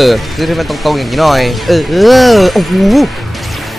เออคือให้มันตรงๆอย่างนี้หน่อย เออเออโอ้โห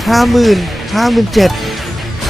ห้าหมื่นห้าหมื่นเจ็ด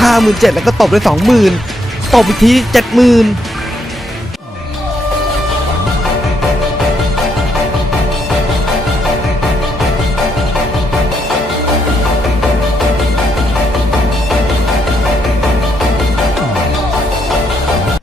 ห้าหมื่นเจ็ดแล้วก็ตบด้วยสองหมื่นตบอีกทีเจ็ดหมื่น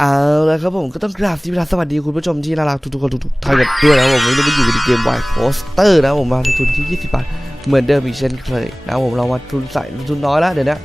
เอาละครับผมก็ต้องกราบสวัสดีคุณผู้ชมที่น่ารักทุกๆคนทุกๆท่านกันด้วยนะครับผมวันนี้เราอยู่ในเกม White Poster นะผมมาทุนที่ 20 บาท เหมือนเดิมอีกเช่นเคยนะผมเรามาทุนใส่ทุนน้อยแล้วเดี๋ยวนะ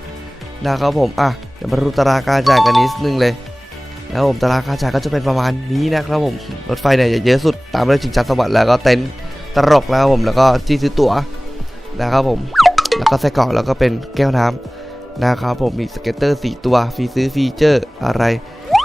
นะครับผมอะเดี๋ยวมาดูตารางการจ่ายกันนิดนึงเลยนะครับผมตารางการจ่ายก็จะเป็นประมาณนี้นะครับผมรถไฟเนี่ยจะเยอะสุดตามด้วยชิงจักรสวัสดิ์แล้วก็เต็นท์ตลกแล้วผมแล้วก็ที่ซื้อตั๋วนะครับผมแล้วก็ไส้กรอกแล้วก็เป็นแก้วน้ำนะครับผมมีสเก็ตเตอร์สี่ตัวฟรีซื้อฟีเจอร์อะไร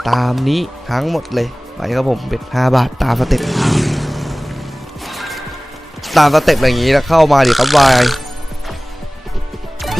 ตามนี้ทั้งหมดเลย ไปครับผมเป็น5บาทตามสเต็ปตามสเต็ปอะไรอย่างนี้แล้วเข้ามาดิครับวาย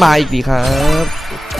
มาอีกดีครับ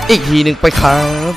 อีกทีหนึ่งไปครับ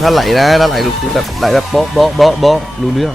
ถ้าไหลนะถ้าไหลลูกคือแบบไหลแบบโบ๊ะโบ๊ะโบ๊ะโบ๊ะรู้เรื่อง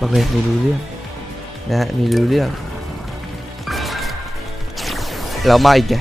บอกเลยมีรู้เรื่องนะฮะมีรู้เรื่องแล้วมาอีกไง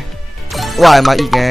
วายมาอีกไง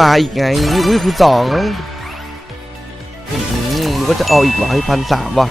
มาอีกไงอุ้ยคุณสอง ก็จะเอาอีกว่ะให้พันสามว่ะ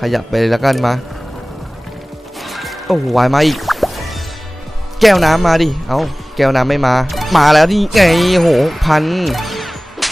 ขยับไปแล้วกันมา โอ้โหวายมาอีก แก้วน้ำมาดิ เอาแก้วน้ำไม่มา มาแล้วนี่ไงโหพัน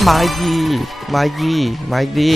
มาอีกดีมาอีกดีมาอีกดี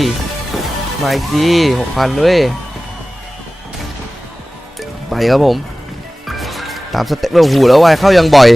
มาดีหกพันด้วย ไปครับผม ตามสเต็ปโอ้โหแล้ววายเข้ายังบ่อย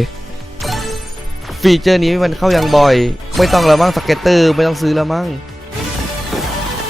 ฟีเจอร์นี้มันเข้ายังบ่อย ไม่ต้องแล้วมั้งสเก็ตเตอร์ไม่ต้องซื้อแล้วมั้ง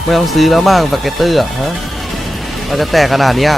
ไม่ต้องซื้อแล้วมั้งสเก็ตเตอร์อะฮะมันจะแตกขนาดนี้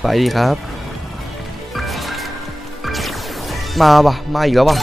ไปดีครับ มาวะมาอีกแล้ววะ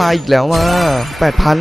มาอีกแล้วมาแปดพัน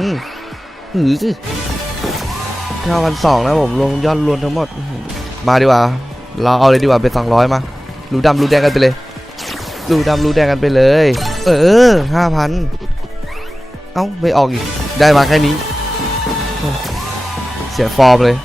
หือสิเก้าพันสองนะผมรวมยอดรวมทั้งหมด มาดีกว่า เราเอาเลยดีกว่าเป็นสองร้อยมา รูดำรูแดงกันไปเลยรูดำรูแดงกันไปเลย เออห้าพันเอ้าไม่ออกอีก ได้มาแค่นี้ เสียฟอร์มเลย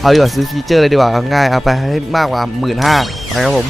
เอาดีกว่าซื้อฟีเจอร์เลยดีกว่าง่ายเอาไปให้มากกว่าหมื่นห้าไปครับผม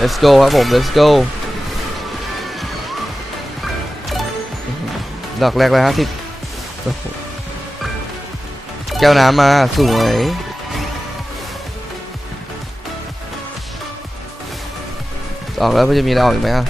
let's go ครับผม let's go ดอกแรกเลยห้าสิบโอ้โห แก้วน้ำมาสวย ออกแล้วมันจะมีอะไรออกอีกไหมอะ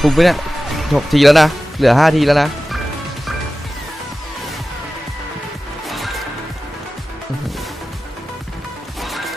คุ้มไปเนี่ยหกทีแล้วนะ เหลือห้าทีแล้วนะ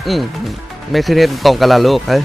อืมไม่ขึ้นให้ตรงกันละลูกเฮ้ย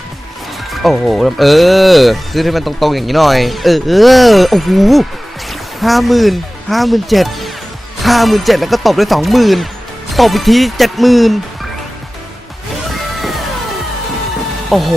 โอ้โห เออ ขึ้นให้มันตรงๆอย่างนี้หน่อย เออเออโอ้โหห้าหมื่นห้าหมื่นเจ็ด ห้าหมื่นเจ็ดแล้วก็ตบด้วยสองหมื่นตบอีกทีเจ็ดหมื่นโอ้โห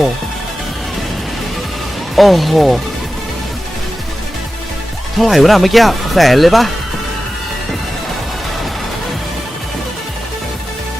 โอ้โห เท่าไหร่วะน่ะเมื่อกี้แสนเลยปะ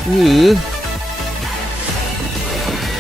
หือ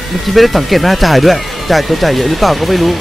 เมื่อกี้ไม่ได้สังเกตหน้าจ่ายด้วย จ่ายตัวจ่ายเยอะหรือเปล่าก็ไม่รู้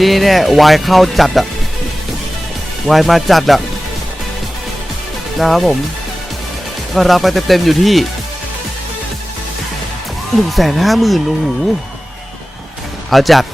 นี่แน่วายเข้าจัดอะวายมาจัดอะ นะครับผม ก็รับไปเต็มๆอยู่ที่หนึ่งแสนห้าหมื่นโอ้โหเอาจัด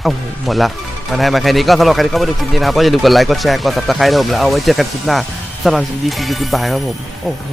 เอาหมดละมันให้มาแค่นี้ก็สำหรับใครที่เข้ามาดูคลิปนี้นะครับก็อย่าลืมกดไลค์กดแชร์กดซับสไครต์ผมแล้วเอาไว้เจอกันคลิปหน้าสำหรับสิ่งดีๆคือคุณบายครับผม โอ้โห